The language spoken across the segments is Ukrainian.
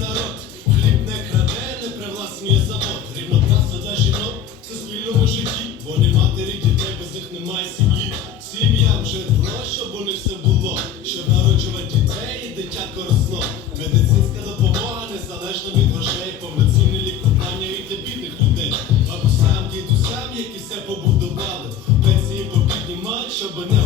народ, хліб не краде, не привласнює завод. Рівно праця жінок це спільному житті. бо не матері, дітей, без них немає сім'ї. Сім'я вже дно, щоб у них все було. Щоб народжувати дітей і дитятко росло. Медицинська допомога незалежно від грошей, повноцінне лікування і для бідних людей. Бабусям, дідусям, які все побудували. Пенсії попіднімають, щоб не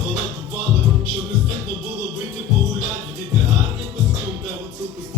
голодували, щоб не стидно було бити погулять, діти гарний костюм та гуцулку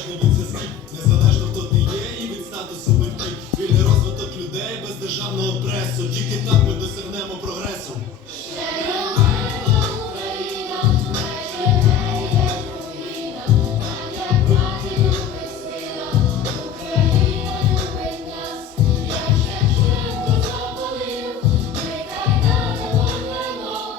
незалежно від зв'язків, незалежно хто ти є і від статусу мети. Вільний розвиток людей без державного пресу. Тільки так ми досягнемо прогресу.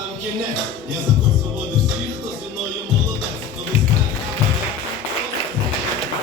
замки не. Я закон свободи всіх, хто зі мною молодий.